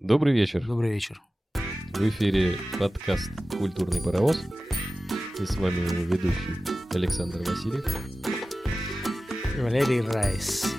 Добрый вечер. Добрый вечер. В эфире подкаст «Культурный паровоз». И с вами его ведущий Александр Васильев. Валерий Райс.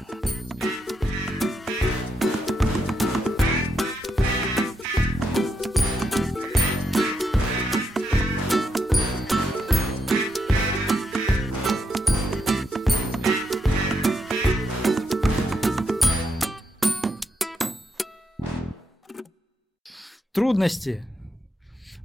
Трудности.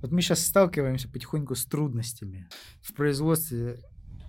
Вот мы сейчас сталкиваемся потихоньку с трудностями в производстве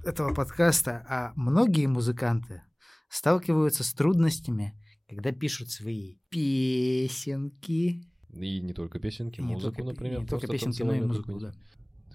этого подкаста, а многие музыканты сталкиваются с трудностями, когда пишут свои песенки. И не только песенки, не музыку, только- например. не только песенки, но и музыку, да.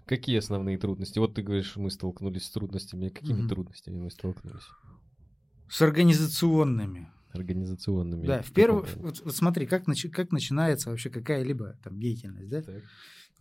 Какие основные трудности? Вот ты говоришь, мы столкнулись с трудностями. Какими Мгм. трудностями мы столкнулись? С организационными. Организационными. Да, в плане? вот, вот смотри, как, начи- как начинается вообще какая-либо там деятельность, да? Так.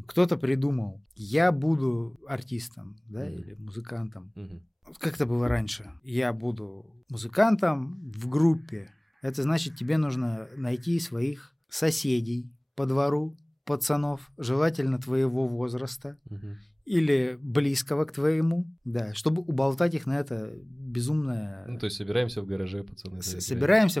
Кто-то придумал, я буду артистом, да, Мгм. или музыкантом. Мгм. Вот Как это было раньше? Я буду музыкантом в группе. Это значит, тебе нужно найти своих соседей по двору, пацанов, желательно твоего возраста Мгм. Или близкого к твоему, да, чтобы уболтать их на это безумное... Ну, то есть собираемся в гараже, пацаны. С-. Собираемся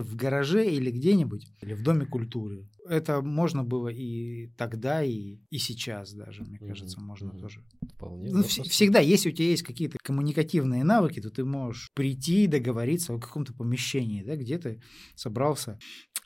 в гараже или где-нибудь, или в Доме культуры. Это можно было и тогда, и, и сейчас даже, мне кажется, можно мгм. тоже. Вполне. Ну, просто- всегда, если у тебя есть какие-то коммуникативные навыки, то ты можешь прийти и договориться о каком-то помещении, да, где ты собрался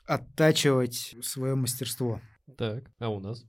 оттачивать свое мастерство. Так, а у нас?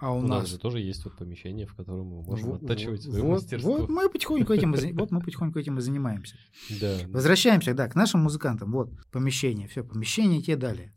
А у, У, нас... нас... же тоже есть вот помещение, в котором мы можем Во- оттачивать вот- свое вот, мастерство. вот мы потихоньку этим, вот мы потихоньку этим и занимаемся. Да. Возвращаемся, да, к нашим музыкантам. Вот помещение, все, помещение тебе дали.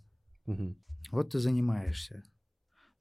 Мгм. Вот ты занимаешься.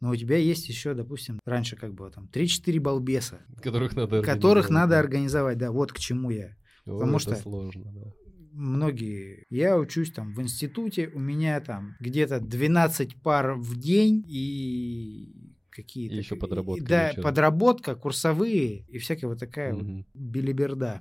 Но у тебя есть еще, допустим, раньше как было там 3-4 балбеса, Которых надо которых надо организовать, да, вот к чему я. О, потому что- сложно, да. Многие, я учусь там в институте, у меня там где-то 12 пар в день и какие-то... Еще подработка Да, вечером. подработка, курсовые и всякая вот такая вот Мгм. билиберда.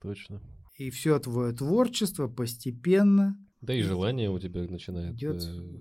Точно. И все твое творчество постепенно Да и желание у тебя начинает идет э,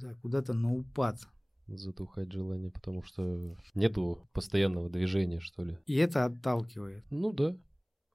да, куда-то на упад. затухать желание, потому что нету постоянного движения, что ли. И это отталкивает. Ну да,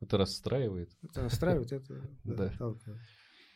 это расстраивает. Это расстраивает, это отталкивает.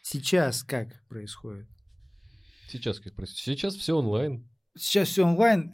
Сейчас как происходит? Сейчас как происходит? Сейчас все онлайн. Сейчас все онлайн,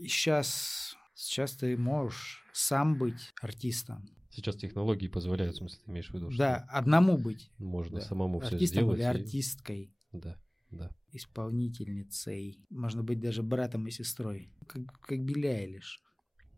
и сейчас, сейчас ты можешь сам быть артистом. Сейчас технологии позволяют, в смысле, ты имеешь в виду, что Да, одному быть. можно да. самому все Артистом сделать. или и- артисткой, Да, да. исполнительницей. Можно быть даже братом и сестрой. Как, как Билли Айлиш.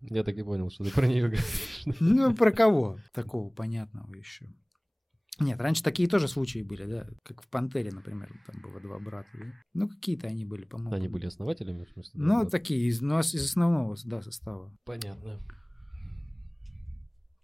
Я так и понял, что ты про нее говоришь. Ну, про кого? Такого понятного еще. Нет, раньше такие тоже случаи были, да, как в «Пантере», например, там было два брата. да. Ну, какие-то они были, по-моему. Они были основателями, в смысле? Ну, да? такие, из, ну, из основного, да, состава. Понятно.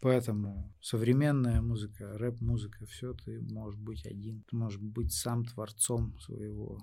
Поэтому современная музыка, рэп-музыка, все, ты можешь быть один. Ты можешь быть сам творцом своего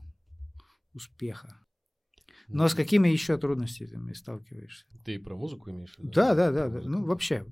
успеха. Но с какими еще трудностями сталкиваешься? Ты про музыку имеешь? Да, да, да. да. Музыку. Ну, вообще.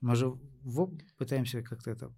Мы же в- пытаемся как-то это...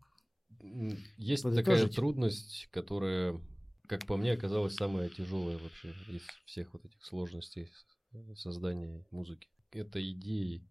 Есть подытожить. такая трудность, которая, как по мне, оказалась самая тяжелая вообще из всех вот этих сложностей создания музыки. Это идеи.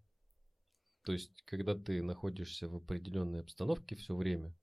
То есть, когда ты находишься в определенной обстановке все время,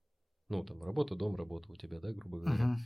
ну, там, работа, дом, работа у тебя, да, грубо говоря, Мгм.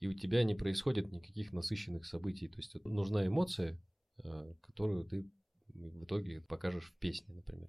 и у тебя не происходит никаких насыщенных событий. То есть, нужна эмоция, э, которую ты в итоге покажешь в песне, например.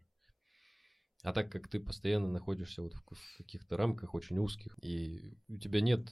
А так как ты постоянно находишься вот в, каких-то рамках очень узких, и у тебя нет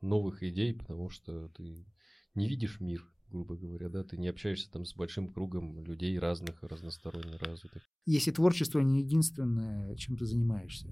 новых идей, потому что ты не видишь мир, грубо говоря, да, ты не общаешься там с большим кругом людей разных, разносторонне развитых. Если творчество не единственное, чем ты занимаешься.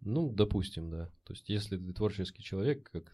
Ну, допустим, да. То есть, если ты творческий человек, как,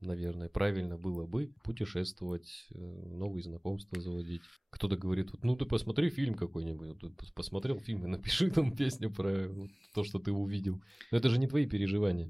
наверное, правильно было бы путешествовать, э, новые знакомства заводить. Кто-то говорит, вот, ну ты посмотри фильм какой-нибудь, вот пос- посмотрел фильм и напиши там песню про вот то, что ты увидел. Но это же не твои переживания.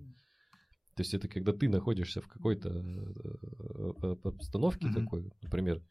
То есть это когда ты находишься в какой-то э, э, обстановке Мгм. такой, например,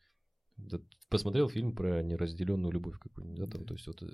посмотрел фильм про неразделенную любовь какую-нибудь, да, там, то есть вот э,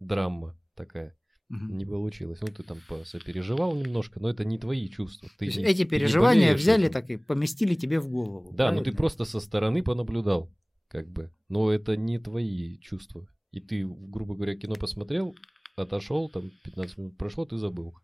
драма такая. Мгм. Не получилось. Ну, ты там сопереживал немножко, но это не твои чувства. То Ты есть не- эти переживания взяли этим. так и поместили тебе в голову. Да, но ты правильно? просто со стороны понаблюдал, как бы. Но это не твои чувства. И ты, грубо говоря, кино посмотрел, отошел, там 15 минут прошло, ты забыл.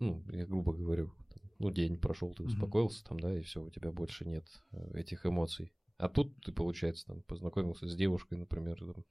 Ну, я грубо говорю. Ну, день прошел, ты успокоился там, да, и все, у тебя больше нет э, этих эмоций. А тут ты, получается, там, познакомился с девушкой, например, там,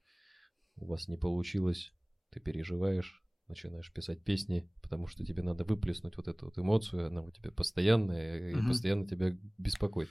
у вас не получилось, ты переживаешь, начинаешь писать песни, потому что тебе надо выплеснуть вот эту вот эмоцию, она у тебя постоянная и Мгм. постоянно тебя беспокоит.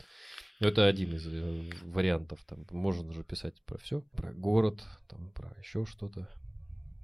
Это один из э, вариантов. Там можно же писать про все, про город, там, про еще что-то.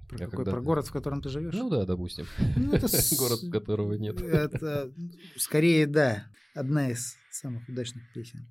Про, Я какой, когда- про город, в котором ты живешь? Ну да, допустим. Ну, это Город, которого нет. Это скорее, да, одна из самых удачных песен.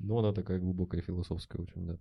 Ну, она такая глубокая философская очень, да.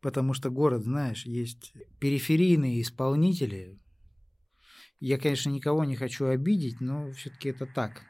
Потому что город, знаешь, есть периферийные исполнители. Я, конечно, никого не хочу обидеть, но все-таки это так,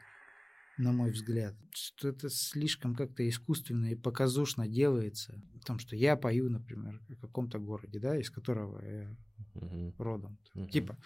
на мой взгляд. Что это слишком как-то искусственно и показушно делается. В том, что я пою, например, о каком-то городе, да, из которого я Мгм. родом. Мгм. Типа,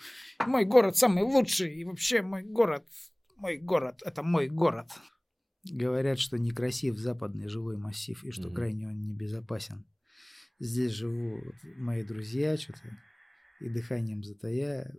мой город самый лучший, и вообще мой город, мой город, это мой город. Говорят, что некрасив западный жилой массив, и что Мгм. крайне он небезопасен. Здесь живут мои друзья, что-то, и дыханием затая,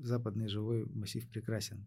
западный жилой массив прекрасен.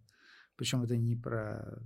Причем это не про,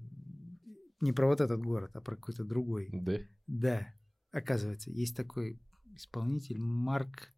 не про вот этот город, а про какой-то другой. Да. Да, оказывается, есть такой исполнитель Марк,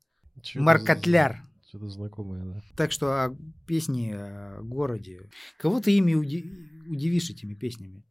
Чё-то Марк за- Котляр. Что-то знакомое, да. Так что о песни о городе. Кого ты ими уди- удивишь этими песнями?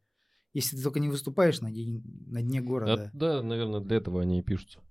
Если ты только не выступаешь на, день, на дне города. да, наверное, для этого они и пишутся.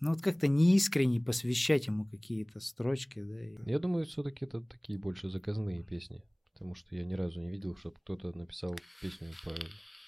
Ну вот как-то неискренне посвящать ему какие-то строчки, да. и- Я думаю, все-таки это такие больше заказные песни. Потому что я ни разу не видел, чтобы кто-то написал песню про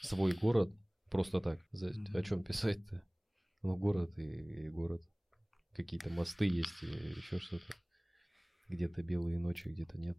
свой город просто так. Мгм. О чем писать-то? Ну, город и, и город. Какие-то мосты есть и еще что-то. Где-то белые ночи, где-то нет.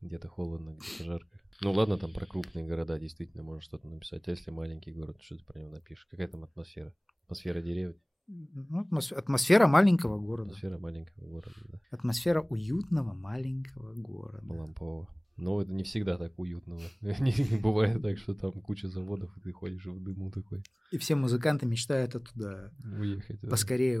Где-то холодно, где-то жарко. Ну ладно, там про крупные города действительно можно что-то написать. А если маленький город, что ты про него напишешь? Какая там атмосфера? Атмосфера деревни, Ну, атмос- атмосфера маленького города. атмосфера маленького города, да. Атмосфера уютного маленького города. Лампового. Но это не всегда так уютно. Не, не бывает так, что там куча заводов, и ты ходишь в дыму такой. И все музыканты мечтают оттуда Уехать. да. поскорее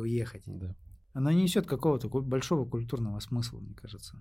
уехать. Да. Оно несет какого-то большого культурного смысла, мне кажется.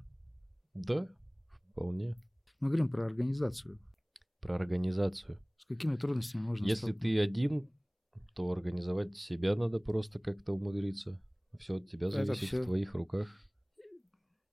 Да, вполне. Мы говорим про организацию. Про организацию. С какими трудностями можно Если ты один, то организовать себя надо просто как-то умудриться. Все от тебя зависит всё. в твоих руках.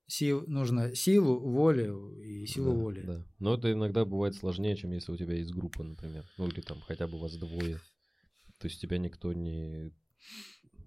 Сил, нужно силу, волю и силу Да, воли. Да. Но это иногда бывает сложнее, чем если у тебя есть группа, например. Ну или там хотя бы вас двое. То есть тебя никто не,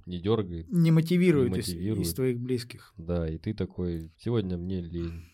не дергает. Не мотивирует, Не из- мотивирует. Из, твоих близких. Да, и ты такой, сегодня мне лень,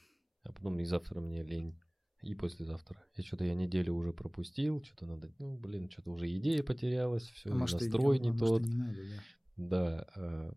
а потом и завтра мне лень, и послезавтра. И что-то я неделю уже пропустил, что-то надо, ну, блин, что-то уже идея потерялась, все, А может, настрой не- не а может, тот. и не надо, да. Да. а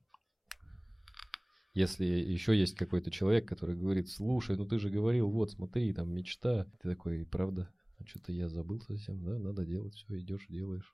Если еще есть какой-то человек, который говорит, слушай, ну ты же говорил, вот, смотри, там мечта. Ты такой, правда? А что-то я забыл совсем, да, надо делать, все, идешь, делаешь.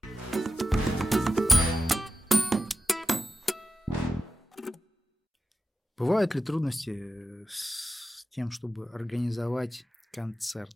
Бывают ли трудности э, с тем, чтобы организовать концерт?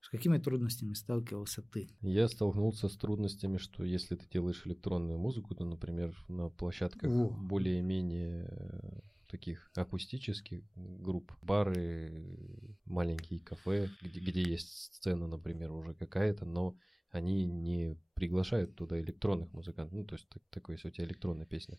С какими трудностями сталкивался ты? Я столкнулся с трудностями, что если ты делаешь электронную музыку, то, например, на площадках Во. более-менее э, таких акустических групп, бары, маленькие кафе, где, где есть сцена, например, уже какая-то, но они не приглашают туда электронных музыкантов. Ну, то есть так- такой, если у тебя электронная песня.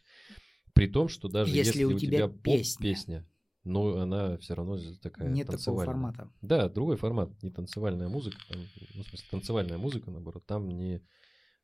При том, что даже Если если, у у тебя тебя песня. поп-песня, но она все равно такая Нет такого танцевальная. формата. Да, другой формат, не танцевальная музыка, там, ну, в смысле, танцевальная музыка, наоборот, там не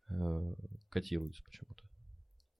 э, котируется почему-то.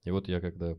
И вот я когда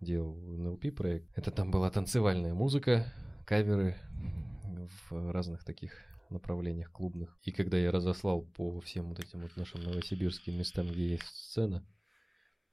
делал NLP проект, это там была танцевальная музыка, каверы в разных таких направлениях клубных. И когда я разослал по всем вот этим вот нашим новосибирским местам, где есть сцена,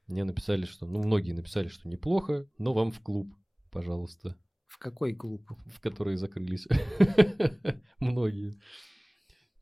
мне написали, что, ну, многие написали, что неплохо, но вам в клуб, пожалуйста В какой клуб? в которые закрылись. Многие.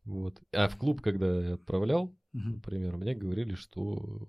Вот. А в клуб, когда я отправлял, например, мне говорили, что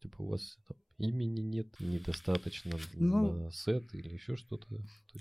типа у вас там имени нет, недостаточно Ну, на сет или еще что-то.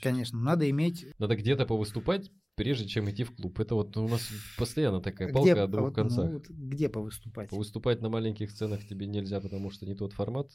Конечно, надо иметь... Надо где-то повыступать, прежде чем идти в клуб. Это вот у нас постоянно такая где, палка о а двух вот, ну, концах. вот где повыступать? Повыступать на маленьких сценах тебе нельзя, потому что не тот формат.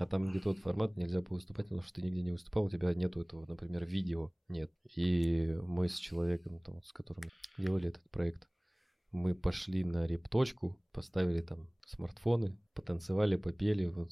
А там, где тот формат, нельзя повыступать, потому что ты нигде не выступал, у тебя нету этого, например, видео нет. И мы с человеком, там, с которым делали этот проект, мы пошли на репточку, поставили там смартфоны, потанцевали, попели, вот,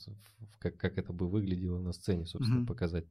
как, как это бы выглядело на сцене, собственно, Мгм. показать.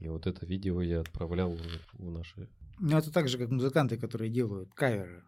И вот это видео я отправлял в наши... Ну, это так же, как музыканты, которые делают каверы.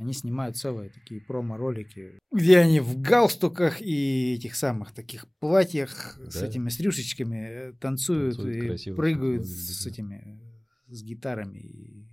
Они снимают целые такие промо-ролики, где они в галстуках и этих самых таких платьях с Да. этими с рюшечками э, танцуют, Танцуют и красиво, прыгают с этими, с гитарами. и-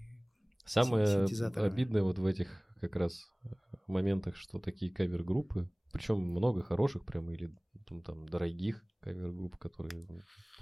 Самое обидное вот в этих как раз э, моментах, что такие кавер-группы, причем много хороших прям или там, там дорогих кавер-групп, которые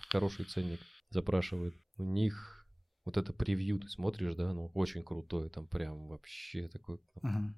хороший ценник запрашивают, у них вот это превью ты смотришь, да, ну очень крутое, там прям вообще такой Мгм.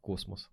космос.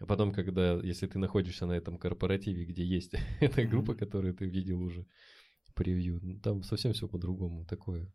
А потом, когда, если ты находишься на этом корпоративе, где есть эта группа, которую ты видел уже, превью, ну, там совсем все по-другому такое.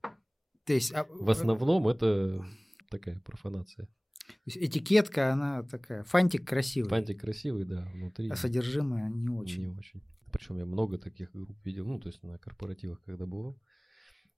То есть, а, В основном это такая профанация. то есть этикетка, она такая, фантик красивый, Фантик красивый, да, внутри а содержимое не не очень. очень. Причем я много таких групп видел, ну, то есть на корпоративах, когда бывал,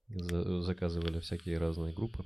за- заказывали всякие разные группы.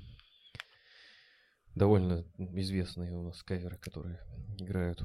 Довольно известные у нас каверы, которые играют.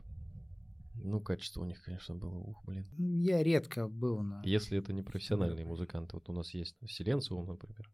Ну, качество у них, конечно, было, ух, блин. Ну, Я редко был на... Если это не профессиональные музыканты, вот у нас есть Селенциум, например,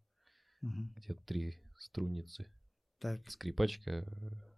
Мгм. где три струницы, Так, скрипачка,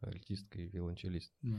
альтистка и виолончелист. ну.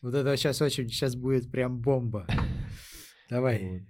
Вот это сейчас очень, сейчас будет прям бомба. Давай. Вот.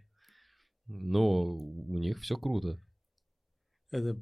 Но у них все круто. Это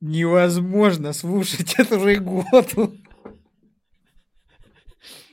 невозможно слушать эту реготу.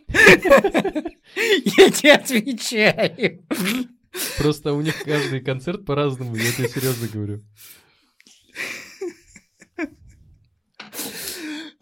Я тебе отвечаю. Просто у них каждый концерт по-разному, я тебе серьезно говорю.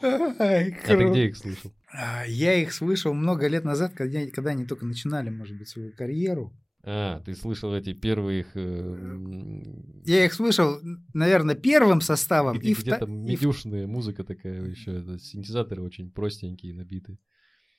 Ай, А ты где их слышал? А, Я их слышал много лет назад, когда, когда они только начинали, может быть, свою карьеру. А, ты слышал эти первые их... э, м, Я их слышал, наверное, первым составом. где, и где вта- там и медюшная музыка такая еще, это, синтезаторы очень простенькие, набиты.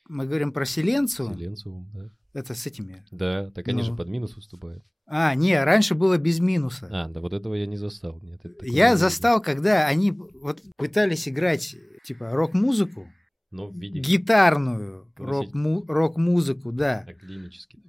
Мы говорим про Селенцу. Силенциум, да. Это с этими. Да, так они же Ну. под минус выступают. А, не, раньше было без минуса. А, да вот этого я не застал. Нет, не Я видел. застал, когда они вот пытались играть типа рок-музыку, Но в виде гитарную рок-музыку, да, академический.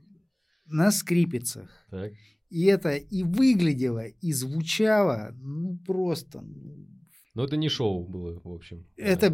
На скрипицах. Так. И это и выглядело, и звучало, ну просто. ну, Но это не шоу было, в общем. Это Э,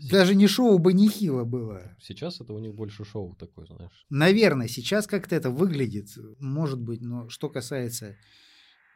се- даже не шоу бы нехило было. Сейчас это у них больше шоу такое, знаешь. Наверное, сейчас как-то это выглядит, может быть, но что касается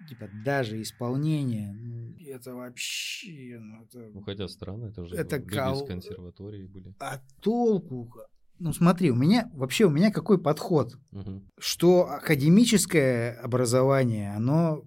типа даже исполнения, ну, это вообще, ну, это Ну, хотя странно, это же Это люди кал- из консерватории были. а толку? Ну смотри, у меня вообще у меня какой подход, Мгм. что академическое образование, оно,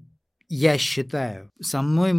я считаю, со мной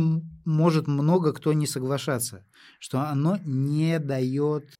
может много кто не соглашаться, что оно не дает,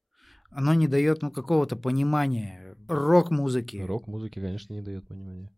оно не дает ну какого-то понимания рок-музыки. Рок-музыки, конечно, не дает понимания.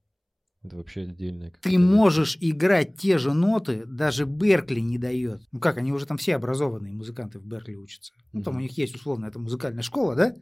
Это вообще отдельная Ты можешь играть те же ноты, даже Беркли не дает. Ну как, они уже там все образованные музыканты в Беркли учатся. Ну там у них есть условно это музыкальная школа, да?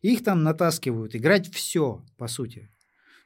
И их там натаскивают играть все, по сути.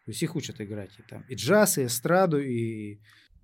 То есть их учат играть и, там, и джаз, и эстраду, и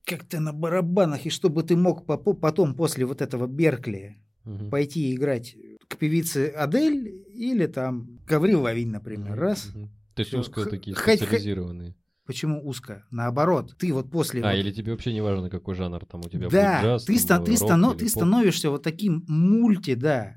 как-то на барабанах, и чтобы ты мог потом после вот этого Беркли Мгм. пойти играть к певице Адель или там Гаврил Лавинь, например, Мгм. раз. Мгм. То есть узко такие специализированные. Почему узко? Наоборот, ты вот после... А, вот- или тебе вообще не важно, какой жанр там у тебя да, будет джаз, ты, там, ты, рок стано- ты становишься вот таким мульти, да.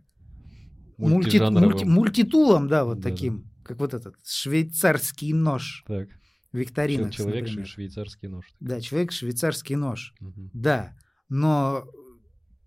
Мульти, мульти- мультитулом, да, вот Да-да. таким, как вот этот швейцарский нож Так, Викторина. человек шве- швейцарский нож. Да, человек швейцарский нож. Мгм. Да, но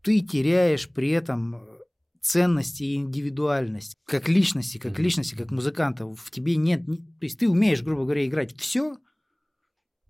ты теряешь при этом ценность и индивидуальность как личности, как Мгм. личности, как музыканта. В тебе нет, то есть ты умеешь, грубо говоря, играть все,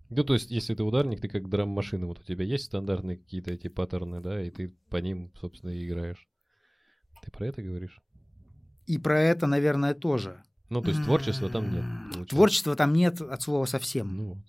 Ну, то есть, если ты ударник, ты как драм-машина. Вот у тебя есть стандартные какие-то эти паттерны, да, и ты по ним, собственно, и играешь. Ты про это говоришь? и про это, наверное, тоже. Ну, то есть творчества там нет. М, получается. Творчества там нет от слова совсем. Ну, вот.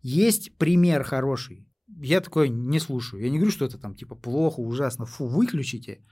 Есть пример хороший. Я такой не слушаю. Я не говорю, что это там типа плохо, ужасно. Фу, выключите.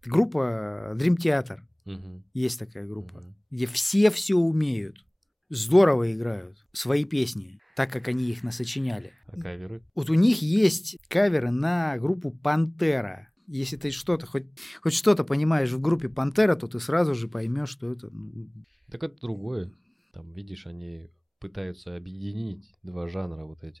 Это группа Dream Theater. Мгм. Есть такая группа, Мгм. где все все умеют. Здорово играют свои песни, так как они их насочиняли. А каверы? Вот у них есть каверы на группу Пантера. Если ты что-то, хоть, хоть что-то понимаешь в группе Пантера, то ты сразу же поймешь, что это ну, Так это другое. Там, видишь, они пытаются объединить два жанра вот эти.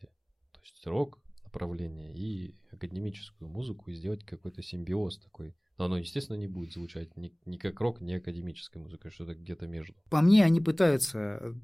То есть рок направление и академическую музыку и сделать какой-то симбиоз такой. Но оно, естественно, не будет звучать ни, ни как рок, ни академическая музыка, что-то где-то между. По мне, они пытаются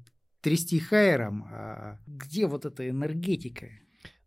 трясти хайером, а где вот эта энергетика?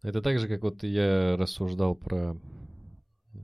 Это так же, как вот я рассуждал про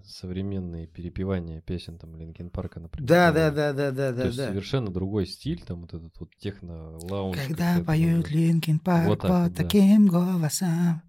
современные перепевания песен там Linkin Park а, например. Да, когда- да, да, да, да, То да, есть да. совершенно другой стиль, там вот этот вот техно-лаунж. Когда какой-то, поют ну, Linkin Park Вот так вот, да. таким голосом,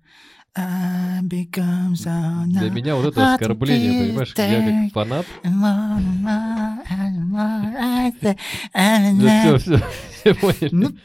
I Для меня вот это А оскорбление, понимаешь, я как фанат. Да все, все, все поняли.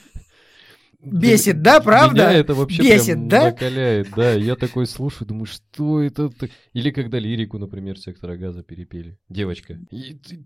Бесит, да, правда? Меня это вообще Бесит, прям да? накаляет, да. Я такой слушаю, думаю, что это? так? Или когда лирику, например, сектора газа перепели. Девочка. И ты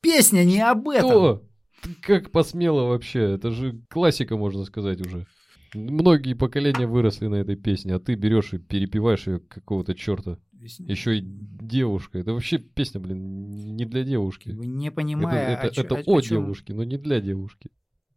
Песня не об этом. Что? Ты как посмела вообще? Это же классика, можно сказать, уже. Многие поколения выросли на этой песне, а ты берешь и перепеваешь ее какого-то черта. Еще и девушка. Это вообще песня, блин, не для девушки. Не Это, понимая, это- о чё- это о- о девушке, но не для девушки.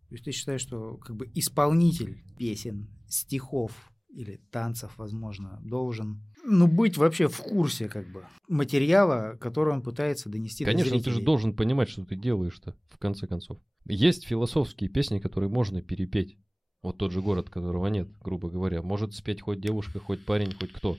То есть ты считаешь, что как бы исполнитель песен, стихов или танцев, возможно, должен ну, быть вообще в курсе как бы материала, который он пытается донести до Конечно, ты же зрителей. должен понимать, что ты делаешь-то, в конце концов. Есть философские песни, которые можно перепеть. Вот тот же город, которого нет, грубо говоря. Может спеть хоть девушка, хоть парень, хоть кто.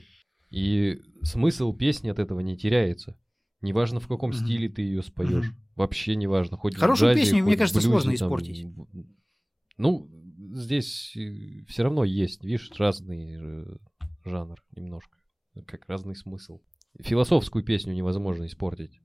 И смысл песни от этого не теряется. Неважно, в каком Мгм. стиле ты ее споешь. Мгм. Вообще неважно. Хоть Хорошую джазе, песню, мне хоть в кажется, блюзе, сложно там, испортить. Ну, здесь все равно есть, видишь, разный э, жанр немножко. Как разный смысл. Философскую песню невозможно испортить.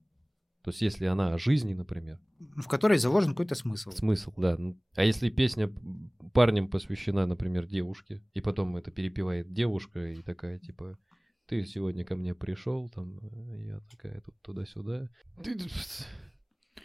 То есть, если она о жизни, например, в которой заложен какой-то смысл. смысл, да. Ну, А если песня парнем посвящена, например, девушке, и потом это перепевает девушка, и такая, типа, ты сегодня ко мне пришел, там, э, я такая тут туда-сюда. Ты-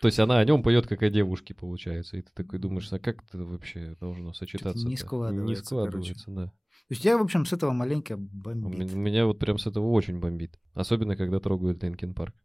То есть она о нем поет как о девушке, получается. И ты такой думаешь, а как это вообще должно сочетаться? не складывается, Не складывается, да. То есть я, в общем, с этого маленько бомбит. меня, вот прям с этого очень бомбит. Особенно, когда трогают Линкен Парк.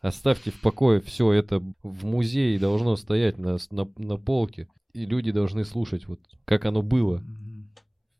Оставьте в покое все это в музее должно стоять на, на, на полке. И люди должны слушать, вот как оно было.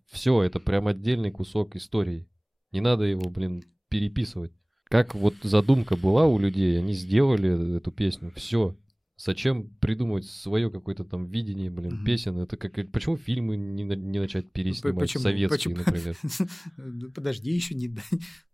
Все, это прям отдельный кусок истории. Не надо его, блин, переписывать. Как вот задумка была у людей, они сделали эту песню. Все. Зачем придумывать свое какое-то там видение, блин, Мгм. песен? Это как почему фильмы не, не начать переснимать Почему? советские, Почему? например? Ну, Подожди, еще не...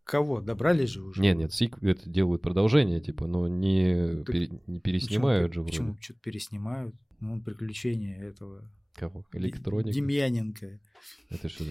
Кого? Добрались же уже? Нет, нет, сик это делают продолжение, типа, но не, пере- не Почему переснимают пер- же вроде. Почему что-то переснимают? Ну, приключения этого... Кого? Электроника? Демьяненко. Это что?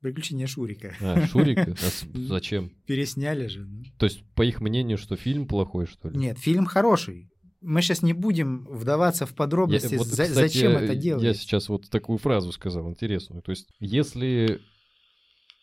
Приключения Шурика. А, Шурик? А зачем? Пересняли же. ну. То есть, по их мнению, что фильм плохой, что ли? Нет, фильм хороший. Мы сейчас не будем вдаваться в подробности, Я- вот, за- кстати, зачем я- это Я делать. сейчас вот такую фразу сказал, интересную. То есть, если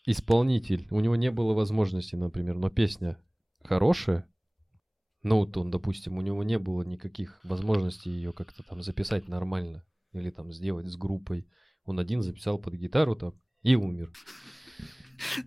исполнитель, у него не было возможности, например, но песня хорошая, ну, вот он, допустим, у него не было никаких возможностей ее как-то там записать нормально или там сделать с группой. Он один записал под гитару там и умер.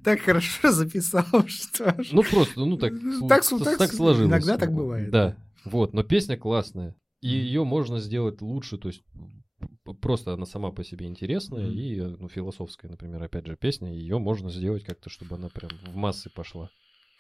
Так хорошо записал, что ж. Ну, просто, ну, так, Ну, так так так сложилось. иногда так бывает, Да, вот, но песня классная. И ее можно сделать лучше, то есть просто она сама по себе интересная Мгм. и, ну, философская, например, опять же, песня, ее можно сделать как-то, чтобы она прям в массы пошла.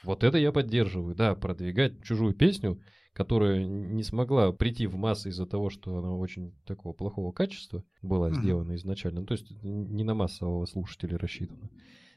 Вот это я поддерживаю, да, продвигать чужую песню, которая не смогла прийти в массы из-за того, что она очень такого плохого качества была сделана изначально, ну, то есть не на массового слушателя рассчитана.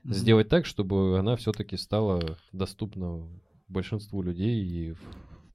Сделать так, чтобы она все-таки стала доступна большинству людей и в,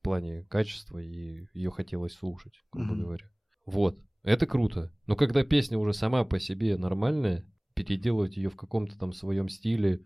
плане качества, и ее хотелось слушать, грубо говоря. Вот, это круто. Но когда песня уже сама по себе нормальная, переделывать ее в каком-то там своем стиле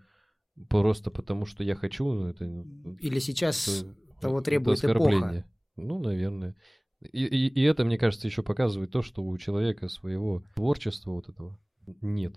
просто потому, что я хочу, ну, это... ну, Или сейчас это- того требует эпоха. Ну, наверное. И, и, и это, мне кажется, еще показывает то, что у человека своего творчества вот этого нет.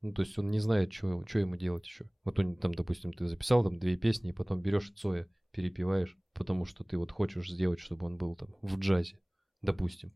Ну, то есть он не знает, что, ему делать еще. Вот он там, допустим, ты записал там две песни, и потом берешь Цоя, перепеваешь, потому что ты вот хочешь сделать, чтобы он был там в джазе, допустим.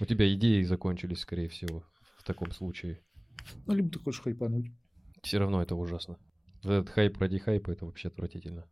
У тебя идеи закончились, скорее всего, в таком случае. Ну, либо ты хочешь хайпануть. Все равно это ужасно. Этот хайп ради хайпа это вообще отвратительно.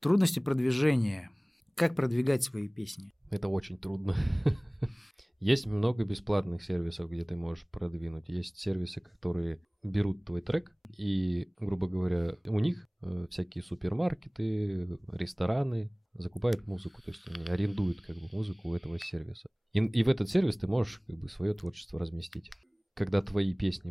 Трудности продвижения. Как продвигать свои песни? Это очень трудно. Есть много бесплатных сервисов, где ты можешь продвинуть. Есть сервисы, которые берут твой трек и, грубо говоря, у них э, всякие супермаркеты, рестораны закупают музыку, то есть они арендуют как бы музыку у этого сервиса. И, и в этот сервис ты можешь как бы свое творчество разместить. Когда твои песни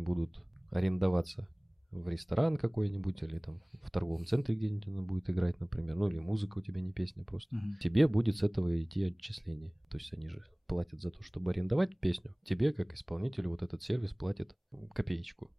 будут арендоваться в ресторан какой-нибудь или там в торговом центре где-нибудь она будет играть, например, ну или музыка у тебя не песня просто, Мгм. тебе будет с этого идти отчисление. То есть они же платят за то, чтобы арендовать песню. Тебе, как исполнителю, вот этот сервис платит копеечку.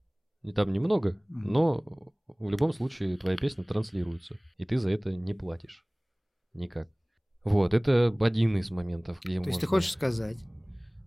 И там немного, Мгм. но в любом случае твоя песня транслируется, и ты за это не платишь. Никак. Вот, это один из моментов, где То есть ты можно- хочешь сказать,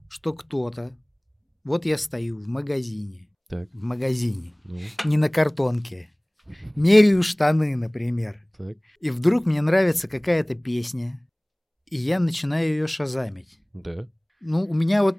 что кто-то... Вот я стою в магазине. Так, В магазине. ну, Не на картонке. Меряю штаны, например. так, И вдруг мне нравится какая-то песня. И я начинаю ее шазамить. да. Ну, у меня вот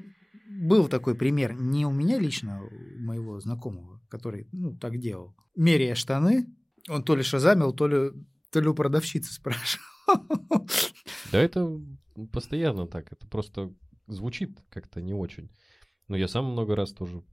был такой пример. Не у меня лично, а у моего знакомого, который, ну, так делал. Меряя штаны, он то ли шазамил, то ли, то ли у продавщицы спрашивал. Да это постоянно так, это просто звучит как-то не очень. Но я сам много раз тоже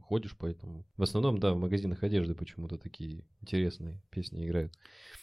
ходишь, поэтому... В основном, да, в магазинах одежды почему-то такие интересные песни играют.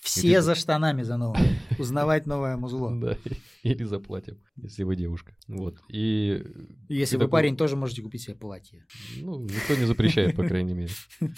Все ты- за штанами за новым. Узнавать новое музло. Да, или заплатим, если вы девушка. Вот, и... Если ты вы парень, тоже можете купить себе платье. Ну, никто не запрещает, по крайней мере.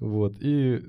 Вот, и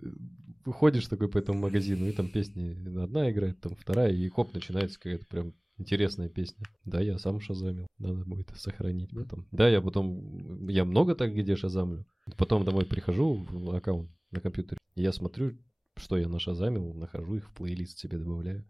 ходишь такой по этому магазину, и там песни одна играет, там вторая, и хоп, начинается какая-то прям интересная песня. Да, я сам шазамил, надо будет сохранить потом. Да, я потом, я много так где шазамлю. Потом домой прихожу в аккаунт на компьютере, я смотрю, что я нашазамил, нахожу их в плейлист себе добавляю.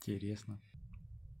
Интересно.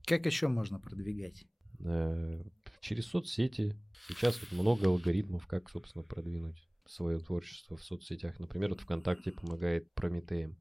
Как еще можно продвигать? Э, через соцсети. Сейчас вот много алгоритмов, как, собственно, продвинуть свое творчество в соцсетях. Например, вот ВКонтакте помогает Прометеем.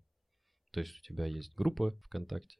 То есть у тебя есть группа ВКонтакте,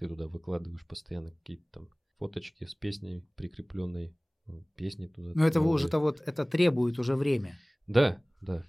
ты туда выкладываешь постоянно какие-то там фоточки с песней прикрепленной, ну, песни туда. Ну, это уже то вот, это требует уже время. Да, да.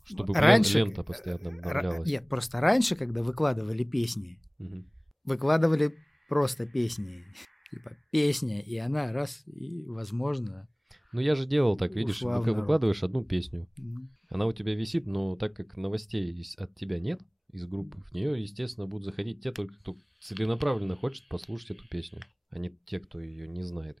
Чтобы Раньше- лента постоянно обновлялась. Нет, просто раньше, когда выкладывали песни, Мгм. выкладывали просто песни. Типа песня, и она раз, и, возможно... Ну я же делал так, видишь, выкладываешь одну песню, м, Она у тебя висит, но так как новостей от тебя нет из группы, в нее, естественно, будут заходить те только, кто целенаправленно хочет послушать эту песню, а не те, кто ее не знает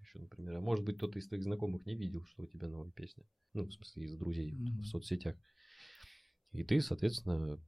еще, например. А может быть, кто-то из твоих знакомых не видел, что у тебя новая песня. Ну, в смысле, из друзей Мгм. в соцсетях. И ты, соответственно,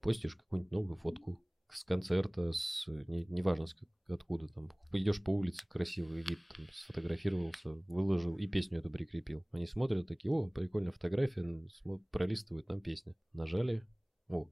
постишь какую-нибудь новую фотку с концерта, с, не, неважно с откуда там, идешь по улице, красивый вид, там, сфотографировался, выложил и песню эту прикрепил. Они смотрят такие, о, прикольная фотография, пролистывают, там песня. Нажали, о,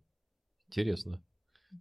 интересно.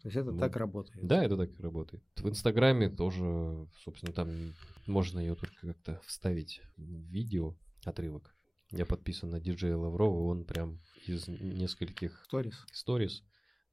То есть это Ну, так работает. Да, это так и работает. В Инстаграме тоже, собственно, там можно ее только как-то вставить в видео, отрывок. Я подписан на диджея Лаврова, он прям из нескольких Сторис. сторис,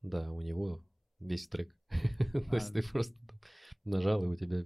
да, у него весь трек. То А. есть ты просто нажал, и у тебя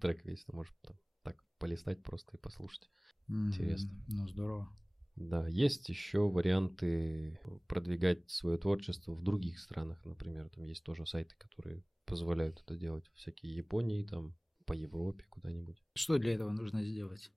трек весь, ты можешь там так полистать просто и послушать. Интересно. Ну, здорово. Да, есть еще варианты продвигать свое творчество в других странах, например, там есть тоже сайты, которые позволяют это делать, всякие Японии, там, по Европе куда-нибудь. Что для этого нужно сделать?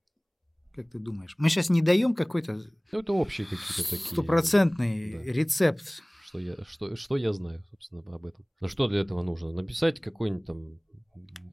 Как ты думаешь? Мы сейчас не даем какой-то Ну, это общие какие-то такие... стопроцентный да. рецепт. Что я, что, что я знаю, собственно, об этом. Но что для этого нужно? Написать какой-нибудь там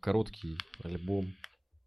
короткий альбом,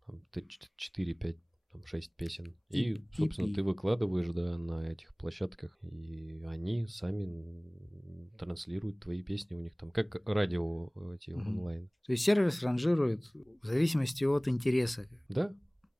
там, т- ч- 4, 5, там, 6 песен. И, И- собственно, EP. ты выкладываешь, да, на этих площадках, и они сами транслируют твои песни у них там, как радио эти Мгм. онлайн. То есть сервис ранжирует в зависимости от интереса. Да,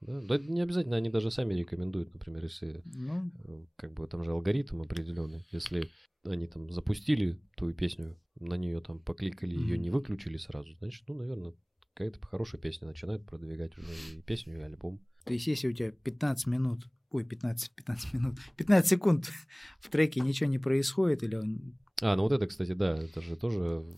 Да? да не обязательно, они даже сами рекомендуют, например, если Ну, э, как бы там же алгоритм определенный, если они там запустили твою песню, на нее там покликали, ее Мгм. не выключили сразу, значит, ну, наверное, какая-то хорошая песня начинает продвигать уже и песню, и альбом. то есть, если у тебя 15 минут, ой, 15, 15 минут, 15 секунд в треке ничего не происходит, или он А, ну вот это, кстати, да, это же тоже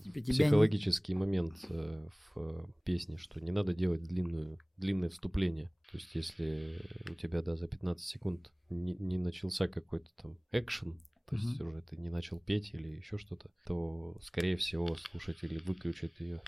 Типа тебя не- психологический момент э, в э, песне, что не надо делать длинную, длинное вступление. То есть, если у тебя, да, за 15 секунд не, не начался какой-то там экшен, то есть Мгм. уже ты не начал петь или еще что-то, то, скорее всего, слушатель выключит ее,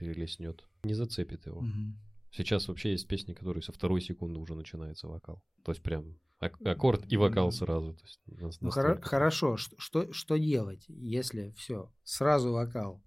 перелеснет, не зацепит его. Мгм. Сейчас вообще есть песни, которые со второй секунды уже начинается вокал. То есть прям ак- аккорд и вокал сразу. То есть Ну, хоро- хорошо, что, что, что делать, если все, сразу вокал?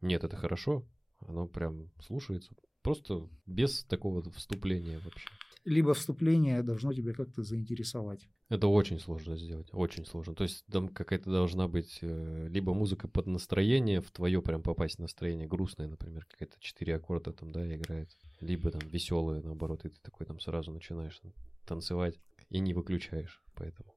Нет, это хорошо. Оно прям слушается. Просто без такого вступления вообще. Либо вступление должно тебя как-то заинтересовать. Это очень сложно сделать, очень сложно. То есть там какая-то должна быть э, либо музыка под настроение, в твое прям попасть настроение грустное, например, какая-то четыре аккорда там, да, играет, либо там веселое, наоборот, и ты такой там сразу начинаешь танцевать и не выключаешь, поэтому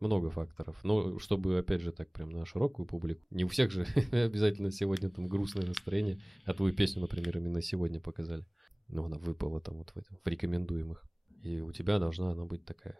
много факторов. Но чтобы, опять же, так прям на широкую публику, не у всех же обязательно сегодня там грустное настроение, а твою песню, например, именно сегодня показали. Но она выпала там вот в, этом, в рекомендуемых. И у тебя должна она быть такая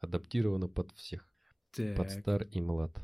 адаптирована под всех. Так, Под стар и млад.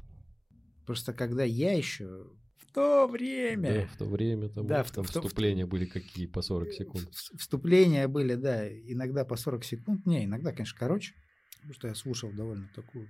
Просто когда я еще в то время... Да, в то время там, Да, в там в то- в вступления были какие по 40 секунд. Вступления были, да, иногда по 40 секунд. Не, иногда, конечно, короче. Потому что я слушал довольно такую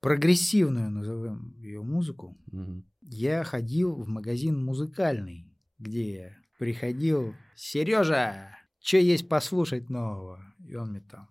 прогрессивную, назовем ее, музыку. Мгм. Я ходил в магазин музыкальный, где я приходил, Сережа, что есть послушать нового? И он мне там,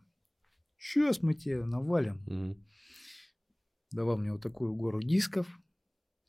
сейчас мы тебе навалим. Мгм. Давал мне вот такую гору дисков.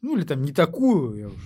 Ну, или там не такую, я уж.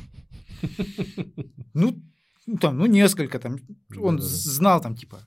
Ну, ну, там, ну, несколько там. Он знал там, типа,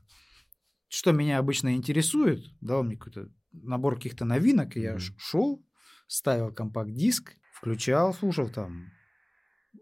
что меня обычно интересует. Дал мне какой-то набор каких-то новинок, и я шел, ставил компакт-диск, включал, слушал там,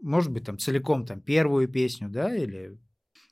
может быть, там целиком там первую песню, да, или...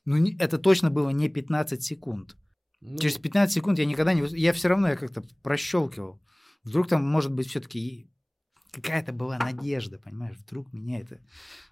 Ну, это точно было не 15 секунд. Ну, Через 15 секунд я никогда не... Я все равно я как-то прощелкивал. Вдруг там, может быть, все-таки какая-то была надежда, понимаешь? Вдруг меня это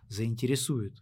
заинтересует.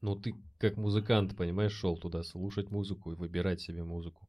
ну, ты как музыкант, понимаешь, шел туда слушать музыку и выбирать себе музыку.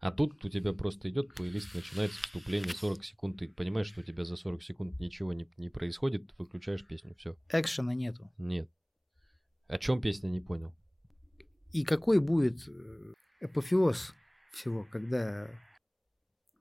А тут у тебя просто идет плейлист, начинается вступление 40 секунд, ты понимаешь, что у тебя за 40 секунд ничего не, не происходит, выключаешь песню, все. Экшена нету. Нет. О чем песня, не понял. И какой будет э, апофеоз всего, когда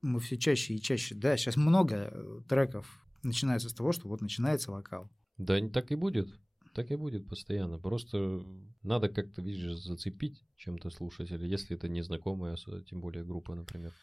мы все чаще и чаще... Да, сейчас много э, треков начинается с того, что вот начинается вокал. Да, не так и будет. Так и будет постоянно. Просто надо как-то, видишь, зацепить чем-то слушателя, если это незнакомая, тем более группа, например.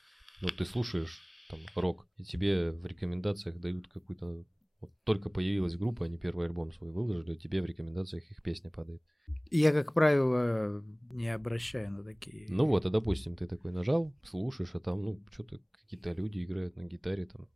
Ну, ты слушаешь там рок, и тебе в рекомендациях дают какую-то... Вот только появилась группа, они первый альбом свой выложили, тебе в рекомендациях их песня падает. И я, как правило, не обращаю на такие... Ну вот, а допустим, ты такой нажал, слушаешь, а там, ну, что-то какие-то люди играют на гитаре, там,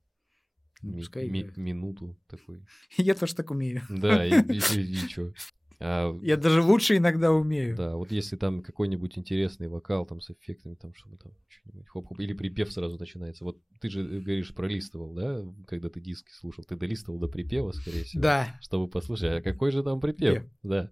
Ну, ми- ми- минуту такой. Я тоже так умею. Да, и, и, что? А Я даже лучше иногда умею. Да, вот если там какой-нибудь интересный вокал там с эффектами, там чтобы там что-нибудь хоп-хоп, или припев сразу начинается. Вот ты же э, говоришь, пролистывал, да, когда ты диски слушал, ты долистывал до припева, скорее всего, Да. чтобы послушать, а какой же там припев, Припев. да.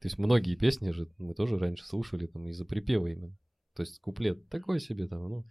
То есть многие песни же мы тоже раньше слушали там из-за припева именно. То есть куплет такой себе там, ну,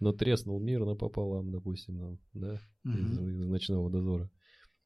но треснул мир напополам, допустим, там, да, из, Мгм. из ночного дозора.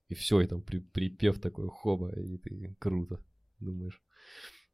И все, и там при- припев такой хоба, и ты круто думаешь.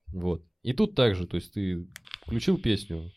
Вот. И тут также, то есть ты включил песню,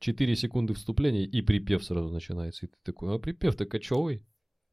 4 секунды вступления, и припев сразу начинается. И ты такой, а припев-то кочевый.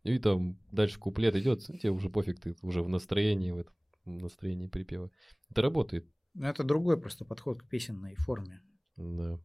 И там дальше куплет идет, тебе уже пофиг, ты уже в настроении, в этом в настроении припева. Это работает. Но это другой просто подход к песенной форме. Да.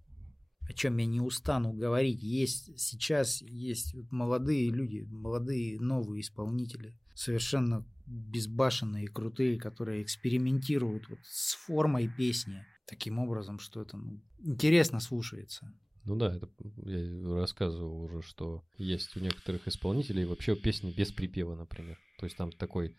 О чем я не устану говорить. Есть сейчас есть молодые люди, молодые новые исполнители, совершенно безбашенные, крутые, которые экспериментируют вот с формой песни таким образом, что это ну, интересно слушается. Ну да, это я рассказывал уже, что есть у некоторых исполнителей вообще песни без припева, например. То есть там такой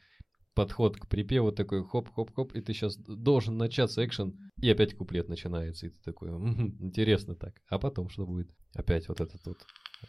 подход к припеву такой хоп-хоп-хоп, и ты сейчас должен начаться экшен, и опять куплет начинается, и ты такой, «Мгм, интересно так. А потом что будет? Опять вот этот вот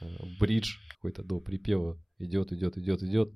э, бридж какой-то до припева идет, идет, идет, идет,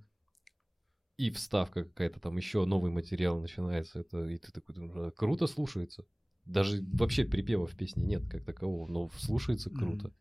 и вставка какая-то там еще новый материал начинается, это и ты такой, думаешь, «А, круто слушается. Даже вообще припева в песне нет как такового, но слушается круто.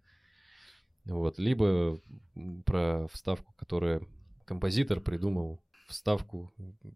Вот, либо про вставку, которая композитор придумал, вставку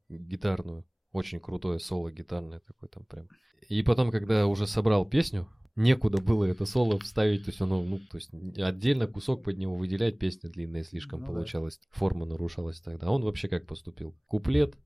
гитарную, очень крутое соло гитарное такое там прям. И потом, когда уже собрал песню, некуда было это соло вставить, то есть оно, ну, то есть отдельно кусок под него выделять, песня длинная слишком Ну да. получалась, форма нарушалась тогда. А он вообще как поступил? Куплет,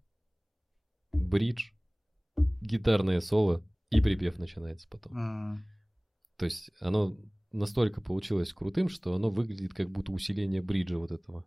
бридж, гитарное соло и припев начинается потом. М. То есть оно настолько получилось крутым, что оно выглядит как будто усиление бриджа вот этого.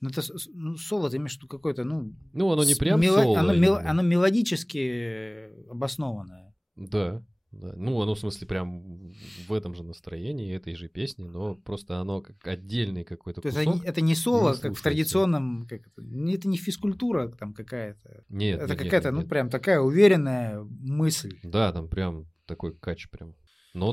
Ну, это ну, соло, ты имеешь в виду какое-то, ну... Ну, оно не прям мело- соло. Оно, мел- именно. оно мелодически обоснованное. Да, да. Ну, оно в смысле прям в этом же настроении, этой же песни, но просто оно как отдельный какой-то То кусок. это, не- это не соло, как в традиционном... Как это, не- это не физкультура там какая-то. Нет, это нет, какая-то, нет, ну, нет. прям такая уверенная мысль. Да, там прям такой кач прям. Но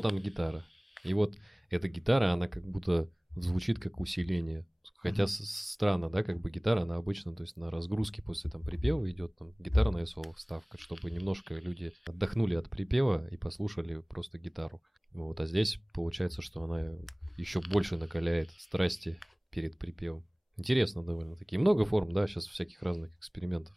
там гитара. И вот эта гитара, она как будто звучит как усиление. Хотя с- странно, да, как бы гитара, она обычно, то есть на разгрузке после там припева идет там гитарное соло вставка, чтобы немножко люди отдохнули от припева и послушали просто гитару. Вот, а здесь получается, что она еще больше накаляет страсти перед припевом. Интересно довольно-таки. И много форм, да, сейчас всяких разных экспериментов.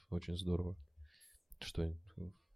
Очень здорово. Что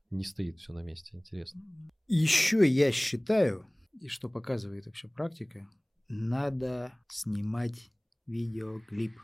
не стоит все на месте. Интересно. Еще я считаю, и что показывает вообще практика, надо снимать видеоклип.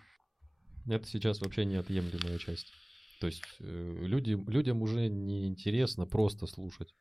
Это сейчас вообще неотъемлемая часть. То есть э, люди, людям уже не интересно просто слушать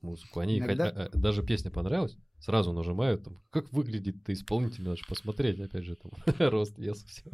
музыку. Они Иногда- хотя- э, даже песня понравилась, сразу нажимают, там, как выглядит исполнитель, надо же посмотреть, опять же, там, рост, вес, все.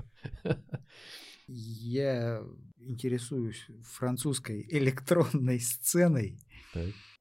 Я интересуюсь французской электронной сценой,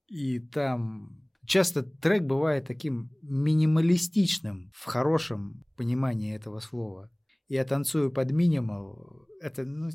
и там часто трек бывает таким минималистичным в хорошем понимании этого слова. Я танцую под минимал. Это ну,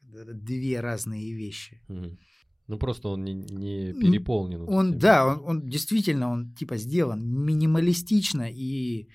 две разные вещи. Ну, просто он не, не переполнен. Он, да, он, он действительно, он типа сделан минималистично, и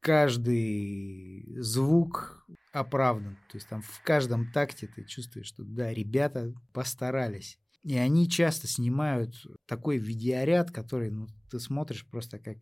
каждый звук оправдан. То есть там в каждом такте ты чувствуешь, что да, ребята постарались. И они часто снимают такой видеоряд, который ну, ты смотришь просто как,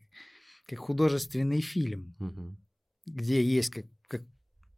как художественный фильм, Мгм. где есть, как, как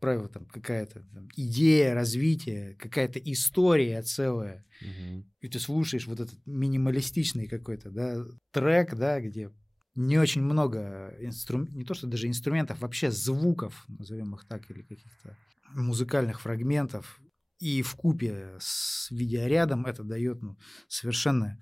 правило, там какая-то там идея развития, какая-то история целая Мгм. и ты слушаешь вот этот минималистичный какой-то, да, трек, да, где не очень много инструментов, не то что даже инструментов, вообще звуков, назовем их так, или каких-то музыкальных фрагментов, и в купе с видеорядом это дает ну, совершенно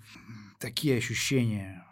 такие ощущения,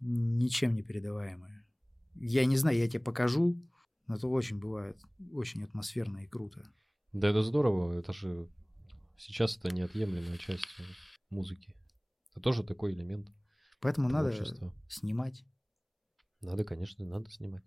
ничем не передаваемые. Я не знаю, я тебе покажу, но это очень бывает, очень атмосферно и круто. Да, это здорово. Это же сейчас это неотъемлемая часть э, музыки. Это тоже такой элемент Поэтому надо снимать. Надо, конечно, надо снимать.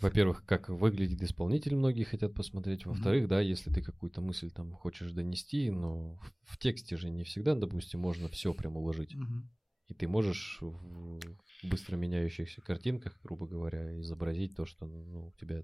Во-первых, как выглядит исполнитель, многие хотят посмотреть. Во-вторых, да, если ты какую-то мысль там хочешь донести, но в- тексте же не всегда, допустим, можно все прям уложить. Мгм. И ты можешь в быстро меняющихся картинках, грубо говоря, изобразить то, что ну, у тебя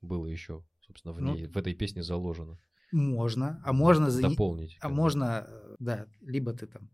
было еще, собственно, в Ну, ней, в этой песне заложено. Можно, а можно за... Дополнить. А можно, э, да, либо ты там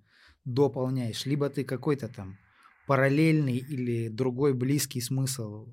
дополняешь, либо ты какой-то там параллельный или другой близкий смысл.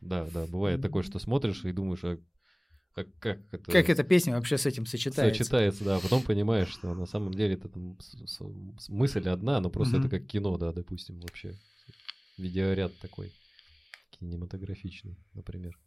Да, да, бывает такое, что смотришь и думаешь, а как, как это... Как эта песня вообще с этим сочетается? Сочетается, да, а потом понимаешь, что на самом деле это там с- с- мысль одна, но просто Мгм. это как кино, да, допустим, вообще. Видеоряд такой кинематографичный, например.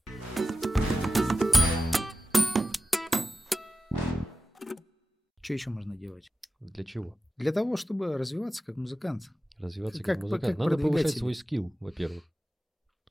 Что еще можно делать? Для чего? Для того, чтобы развиваться как музыкант. Развиваться Как- как, музыкант. как Надо повышать свой скилл, во-первых.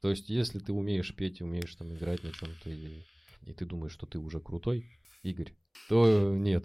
То есть, если ты умеешь петь, умеешь там играть на чем-то, и, и ты думаешь, что ты уже крутой, Игорь, то нет.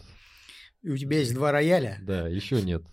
И у тебя есть два рояля. Да, еще нет.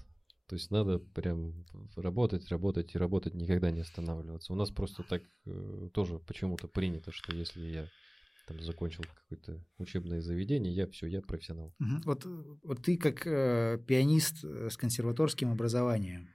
То есть надо прям работать, работать и работать, никогда не останавливаться. У нас просто так э, тоже почему-то принято, что если я там закончил какое-то учебное заведение, я все, я профессионал. Мгм. Вот, вот ты как э, пианист э, с консерваторским образованием,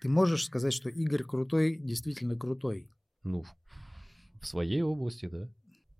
ты можешь сказать, что Игорь крутой, действительно крутой? Ну, в- своей области, да.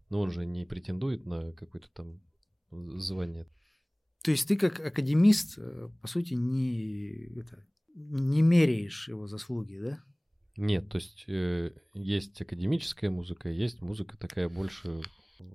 Но он же не претендует на какое-то там звание. То есть ты как академист, э, по сути, не, это, не меряешь его заслуги, да? Нет, то есть э, есть академическая музыка, есть музыка такая больше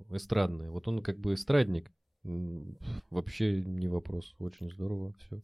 эстрадная. Вот он как бы эстрадник, вообще не вопрос, очень здорово все.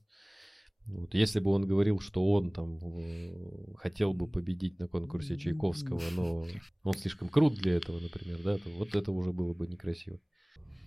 Вот. Если бы он говорил, что он там э, хотел бы победить на конкурсе Чайковского, но он слишком крут для этого, например, да, то вот это уже было бы некрасиво.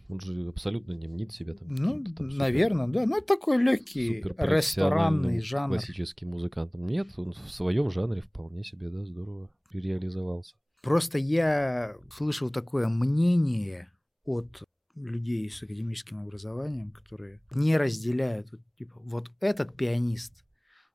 Он же абсолютно не мнит себя там. Ну, там супер- наверное, да. Ну, это такой легкий ресторанный жанр. классическим музыкантом. Нет, он в своем жанре вполне себе, да, здорово реализовался. Просто я слышал такое мнение от людей с академическим образованием, которые не разделяют, вот, типа, вот этот пианист,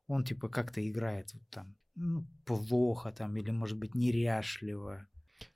он типа как-то играет вот там ну, плохо там или может быть неряшливо.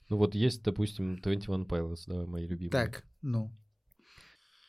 Ну вот есть, допустим, 21 Pilots, да, мои любимые. Так, ну,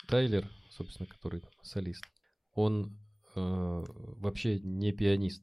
Тайлер, собственно, который солист, он э, вообще не пианист.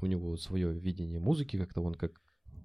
У него свое видение музыки, как-то он как,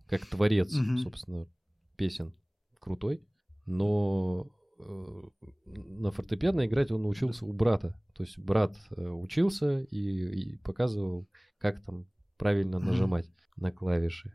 как творец, Мгм. собственно, песен крутой. Но на фортепиано играть он научился у брата. То есть брат э, учился и, и показывал, как там правильно нажимать на клавиши.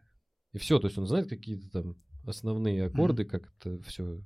И все, то есть он знает какие-то там основные аккорды, как это все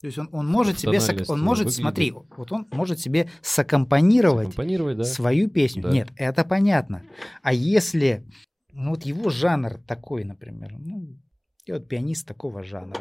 то есть он, он может себе, тональности он может, выглядит. смотри, вот он может себе саккомпанировать компонировать, да. свою песню. Да. Нет, это понятно. А если ну, вот его жанр такой, например, ну, я вот пианист такого жанра,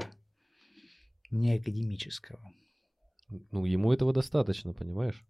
не академического. Ну, ему этого достаточно, понимаешь?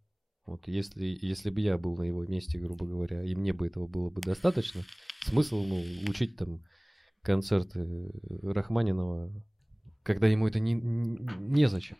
Вот если, если бы я был на его месте, грубо говоря, и мне бы этого было бы достаточно, смысл, ну, учить там концерты Рахманинова, когда ему это не, не- незачем.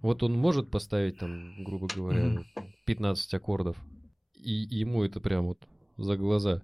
Вот он может поставить там, грубо говоря, Мгм. 15 аккордов, и ему это прям вот за глаза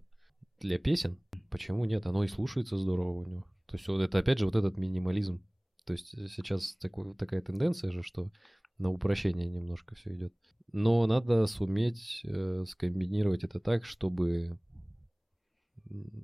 для песен. Почему нет? Оно и слушается здорово у него. То есть вот это опять же вот этот минимализм. То есть сейчас такой, такая тенденция же, что на упрощение немножко все идет. Но надо суметь э, скомбинировать это так, чтобы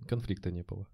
конфликта не было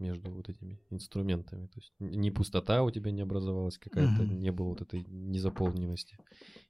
между вот этими инструментами. То есть не пустота у тебя не образовалась какая-то, Мгм. не было вот этой незаполненности.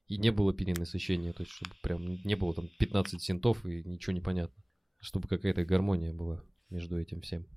И не было перенасыщения, то есть чтобы прям не было там 15 синтов и ничего не понятно. Чтобы какая-то гармония была между этим всем.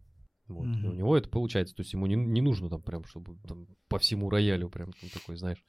Вот. И у него это получается. То есть ему не, не нужно там прям, чтобы там по всему роялю прям там такой, знаешь.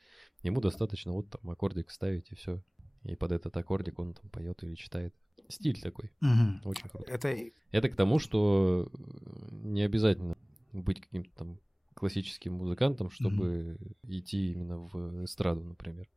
Ему достаточно вот там аккордик ставить и все. И под этот аккордик он там поет или читает. Стиль такой. Мгм. Очень круто. Это Это к тому, что э, не обязательно быть каким-то там классическим музыкантом, чтобы идти именно в эстраду, например.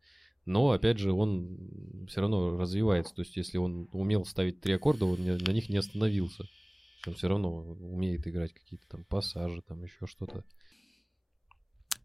Но, опять же, он все равно развивается. То есть, если он умел ставить три аккорда, он на них не остановился. Он все равно умеет играть какие-то там пассажи, там еще что-то.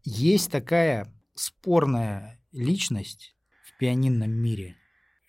есть такая спорная личность в пианинном мире.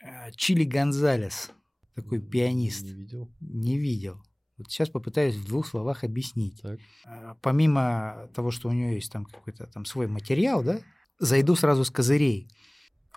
Э, Чили Гонзалес, такой пианист. Не видел. Не видел. Вот сейчас попытаюсь в двух словах объяснить. Так. А, Помимо того, что у него есть там какой-то там свой материал, да, зайду сразу с козырей.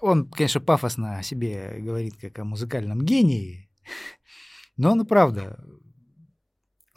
Он, конечно, пафосно о себе говорит как о музыкальном гении, но он и правда,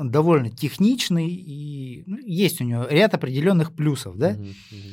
довольно техничный и ну, есть у него ряд определенных плюсов, да. Мгм, мгм.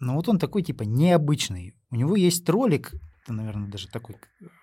Но вот он такой типа необычный. У него есть ролик, это, наверное, даже такой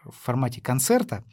в формате концерта,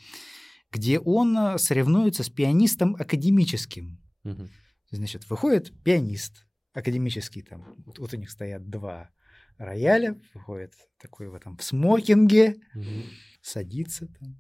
где он э, соревнуется с пианистом академическим. Мгм. Значит, выходит пианист академический, там, вот, вот у них стоят два рояля, выходит такой в этом в смокинге, Мгм. садится там.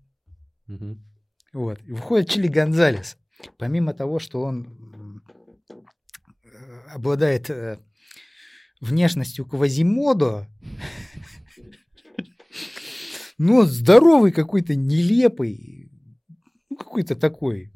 Мгм. Вот. И выходит Чили Гонзалес. Помимо того, что он э, обладает э, внешностью Квазимодо, но здоровый какой-то, нелепый, ну, какой-то такой,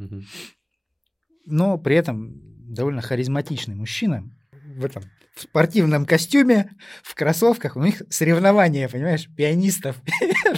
но при этом довольно харизматичный мужчина в этом в спортивном костюме, в кроссовках. У них соревнования, понимаешь, пианистов.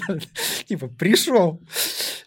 Типа, пришел.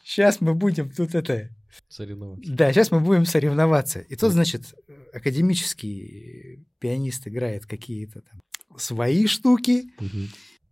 Сейчас мы будем тут это... Соревноваться. Да, сейчас мы будем соревноваться. И тут, значит, академический пианист играет какие-то там свои штуки,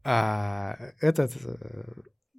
а этот... э,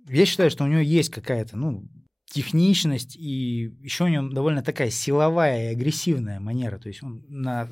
Я считаю, что у него есть какая-то, ну, техничность, и еще у него довольно такая силовая и агрессивная манера. То есть он на,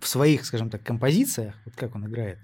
в своих, скажем так, композициях, вот как он играет,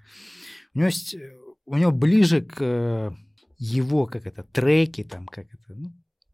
у него есть, э, у него ближе к э, его, как это, треки, там, как это, ну,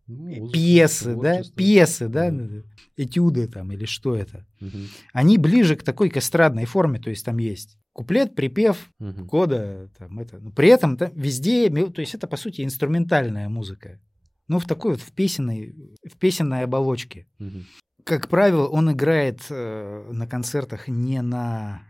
Ну, пьесы, да, пьесы, да, Мгм. этюды там или что это. Мгм. Они ближе к такой к эстрадной форме, то есть там есть куплет, припев, Мгм. кода, там это. Но при этом там везде, то есть это по сути инструментальная музыка. Ну, в такой вот в песенной, в песенной оболочке. Мгм. Как правило, он играет э, на концертах не на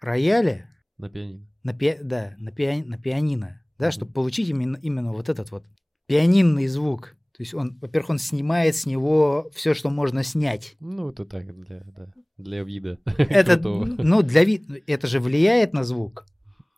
рояле, На пианино. на, пи- да, на, пиа- на пианино, да, Мгм. чтобы получить именно, именно вот этот вот пианинный звук. То есть он, во-первых, он снимает с него все, что можно снять. Ну, это так, для, да, для вида. Это, ну, для вид, это же влияет на звук.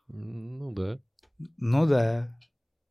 Ну да. Ну да.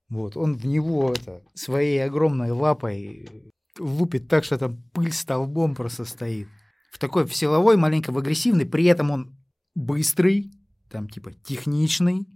Вот, он в него это, своей огромной лапой лупит так, что там пыль столбом просто стоит. В такой, в силовой, маленько в агрессивный, при этом он быстрый, там типа техничный.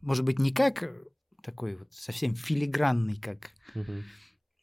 Может быть, не как э, такой вот совсем филигранный, как, Мгм.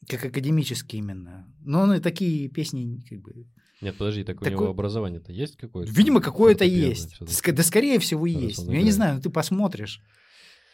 Как академический именно. Но он и такие песни как бы... Нет, подожди, так у Такой- него образование-то есть какое-то? Видимо, какое-то есть. Ск- Да, скорее всего, Раз есть. он Я не знаю, ну ты посмотришь.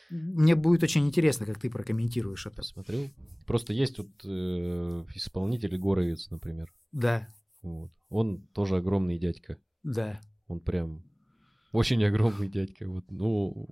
Мне будет очень интересно, как ты прокомментируешь это. Посмотрел. Просто есть вот э, исполнитель Горовец, например. Да, Вот. Он тоже огромный дядька. да. Он прям очень огромный дядька. Вот. Ну,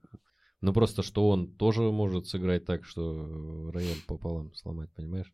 ну просто что он тоже может сыграть так, что рояль пополам сломать, понимаешь?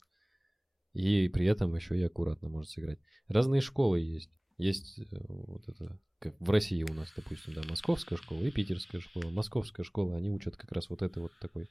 И при этом еще и аккуратно может сыграть. Разные школы есть. Есть э, вот это, как в России у нас, допустим, да, московская школа и питерская школа. Московская школа, они учат как раз вот этой вот такой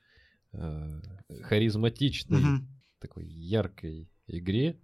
э, харизматичной, Мгм. такой яркой игре.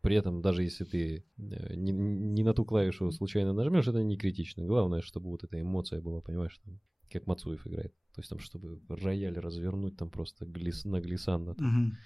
При этом, даже если ты э, не, не на ту клавишу случайно нажмешь, это не критично. Главное, чтобы вот эта эмоция была, понимаешь, там, как Мацуев играет. То есть там, чтобы рояль развернуть, там просто глис, на глиссандо, там, Мгм.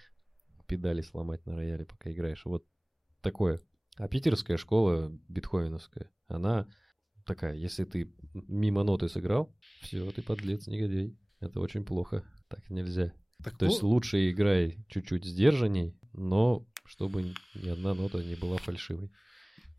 Педали сломать на рояле, пока играешь. Вот такое. А питерская школа, бетховеновская, она такая, если ты мимо ноты сыграл, все, ты подлец, негодяй. Это очень плохо. Так нельзя. Так То есть вот, лучше играй чуть-чуть сдержанней, но чтобы ни одна нота не была фальшивой.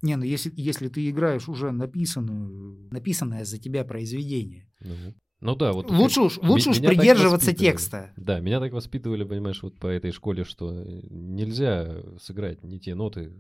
Не, ну если, если ты играешь уже написанную, написанное за тебя произведение, Ну, ну да, вот... лучше уж, лучше уж придерживаться текста. Да, меня так воспитывали, понимаешь, вот по этой школе, что нельзя сыграть не те ноты,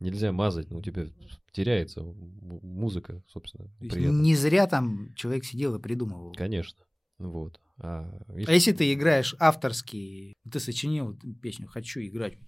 нельзя мазать, ну, у тебя теряется музыка, собственно, не зря там человек сидел и придумывал. Конечно, вот. А, видишь, А если ты играешь авторский, ты сочинил песню «Хочу играть»,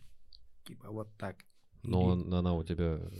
типа вот так. Но Или- он- она у тебя э,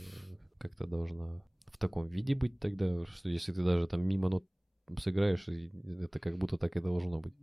как-то должна в таком виде быть тогда, что если ты даже там мимо нот сыграешь, и это как будто так и должно быть.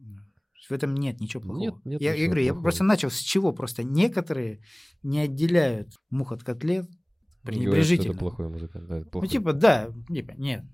В этом нет ничего плохого. Нет, нет я, я говорю, я плохого. просто начал с чего? Просто некоторые не отделяют мух от котлет Говорят, пренебрежительно. Это плохой музыкант. Да, это Ну, плохой. типа, да, типа, нет.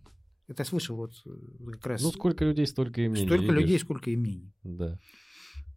Это я слышал вот э, как раз Ну, сколько людей, столько и мнений. столько людей, сколько и мнений. Да,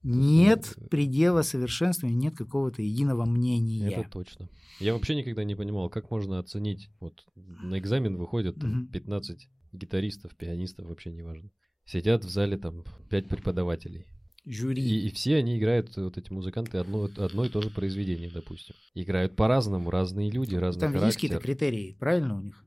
Нет э, предела совершенствования, нет какого-то единого мнения. это точно. Я вообще никогда не понимал, как можно оценить. Вот на экзамен выходят там, Мгм. 15 гитаристов, пианистов, вообще неважно. Сидят в зале там 5 преподавателей. Жюри. И, и все они играют, вот эти музыканты, одно, одно и то же произведение, допустим. Играют по-разному, разные люди, разный Там есть какие-то критерии, правильно у них?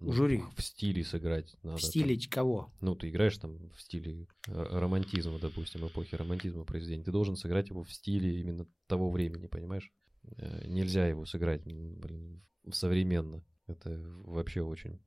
Ну, жюри. В стиле сыграть надо. В там. стиле кого? Ну, ты играешь там в стиле э, романтизма, допустим, эпохи романтизма произведения. Ты должен сыграть его в стиле именно того времени, понимаешь? Э, Нельзя его сыграть, блин, современно. Это вообще очень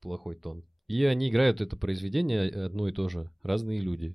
плохой тон. И они играют это произведение одно и то же, разные люди.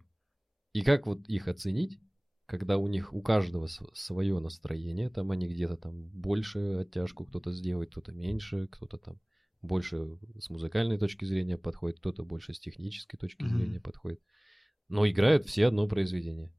И как вот их оценить, когда у них у каждого свое настроение, там они где-то там больше оттяжку кто-то сделает, кто-то меньше, кто-то там больше с музыкальной точки зрения подходит, кто-то больше с технической точки Мгм. зрения подходит. Но играют все одно произведение.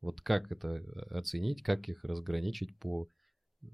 Вот как это оценить, как их разграничить по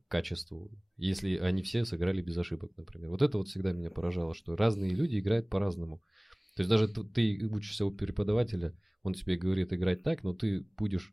качеству, если они все сыграли без ошибок, например. Вот это вот всегда меня поражало, что разные люди играют по-разному. То есть даже ты учишься у преподавателя, он тебе говорит играть так, но ты будешь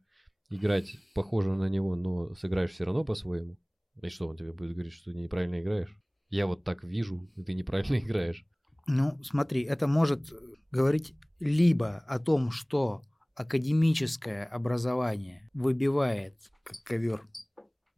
играть похоже на него, но сыграешь все равно по-своему. И что, он тебе будет говорить, что ты неправильно играешь? Я вот так вижу, и ты неправильно играешь. Ну, смотри, это может говорить либо о том, что академическое образование выбивает, как ковер,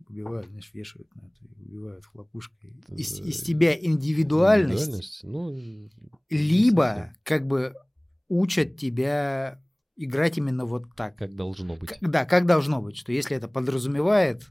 выбивают, знаешь, вешают на это, выбивают хлопушкой из, из тебя индивидуальность, Индивидуальность, Ну, либо как бы учат тебя играть именно вот так. как должно быть. К- Да, как должно быть, что если это подразумевает,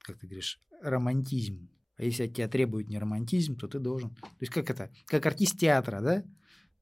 как ты говоришь, романтизм, а если от тебя требует не романтизм, то ты должен. То есть как это? Как артист театра, да?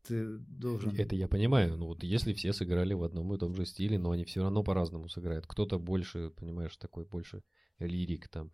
Ты должен. Это я понимаю. Ну вот если все сыграли в одном и том же стиле, но они все равно по-разному сыграют. Кто-то больше, понимаешь, такой больше лирик там,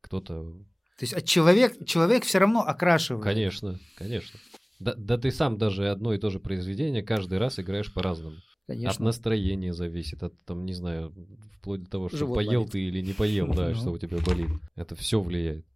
кто-то... То есть от человек, человек все равно окрашивает. Конечно, конечно. Да, да ты сам даже одно и то же произведение каждый раз играешь по-разному. От Конечно. настроения зависит, от там, не знаю, вплоть до того, что Живот поел болит. ты или не поел, да, Ну. что у тебя болит. Это все влияет.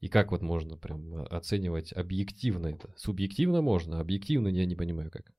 И как вот можно прям о- оценивать объективно это? Субъективно можно, объективно я не понимаю как.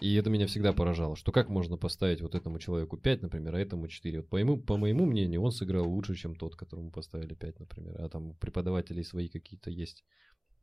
И это меня всегда поражало, что как можно поставить вот этому человеку 5, например, а этому 4. Вот по моему, по моему мнению, он сыграл лучше, чем тот, которому поставили 5, например. А там у преподавателей свои какие-то есть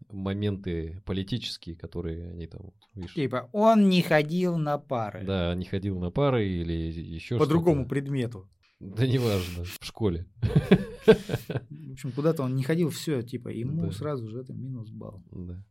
моменты политические, которые они там, вот, видишь, Типа он не ходил на пары. да, не ходил на пары или еще По другому предмету. Да неважно, в школе. В общем, куда-то он не ходил, все, типа, ему Да. сразу же это минус балл. Да.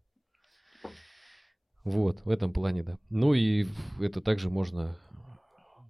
Вот, в этом плане, да. Ну и это также можно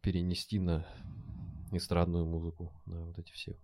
перенести на эстрадную музыку, на вот эти все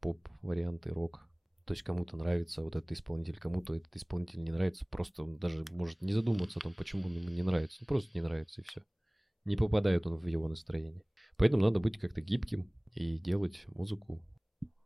поп-варианты, рок. То есть кому-то нравится вот этот исполнитель, кому-то этот исполнитель не нравится. Просто он даже может не задумываться о том, почему ему не нравится. Просто не нравится и все. Не попадает он в его настроение. Поэтому надо быть как-то гибким и делать музыку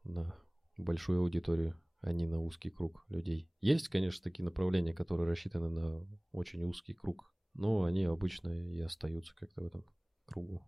на большую аудиторию, а не на узкий круг людей. Есть, конечно, такие направления, которые рассчитаны на очень узкий круг, но они обычно и остаются как-то в этом кругу.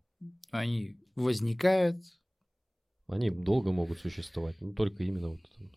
Они возникают, Они долго могут существовать, но только именно вот там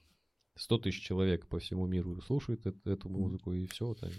100 тысяч человек по всему миру слушают эт- эту музыку, и все, вот они,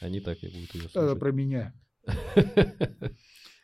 они так и будут ее это слушать. про меня.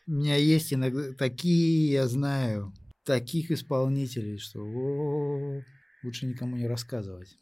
У меня есть иногда такие, я знаю, таких исполнителей, что лучше никому не рассказывать.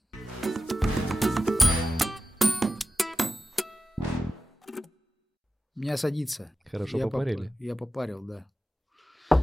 Меня садится. Хорошо я попарили. попа- Я попарил, да.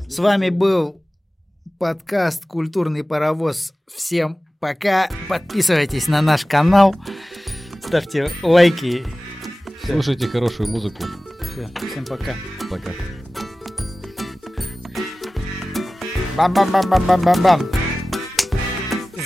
С вами был подкаст «Культурный паровоз». Всем пока. Подписывайтесь на наш канал. Ставьте лайки. Всё, Слушайте хорошую музыку. всё, Всем пока. Пока. Бам-бам-бам-бам-бам-бам.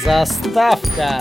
Заставка.